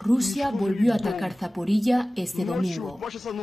Rusia volvió a atacar Zaporilla este domingo.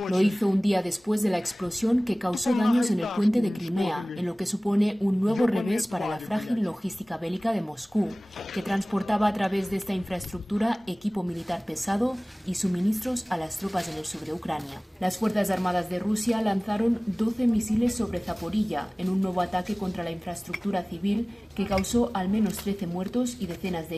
Lo hizo un día después de la explosión que causó daños en el puente de Crimea, en lo que supone un nuevo revés para la frágil logística bélica de Moscú, que transportaba a través de esta infraestructura equipo militar pesado y suministros a las tropas en el sur de Ucrania. Las Fuerzas Armadas de Rusia lanzaron 12 misiles sobre Zaporilla en un nuevo ataque contra la infraestructura civil que causó al menos 13 muertos y decenas de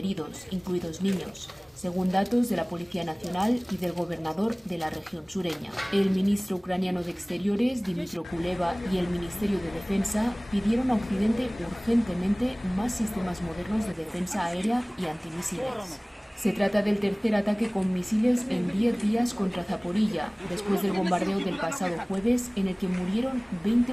heridos, incluidos niños según datos de la Policía Nacional y del gobernador de la región sureña. El ministro ucraniano de Exteriores, Dimitro Kuleva, y el Ministerio de Defensa pidieron a Occidente urgentemente más sistemas modernos de defensa aérea y antimisiles. Se trata del tercer ataque con misiles en 10 días contra Zaporilla, después del bombardeo del pasado jueves en el que murieron 20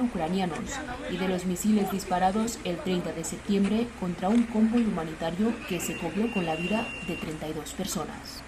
ucranianos y de los misiles disparados el 30 de septiembre contra un convoy humanitario que se cogió con la vida de 32 personas.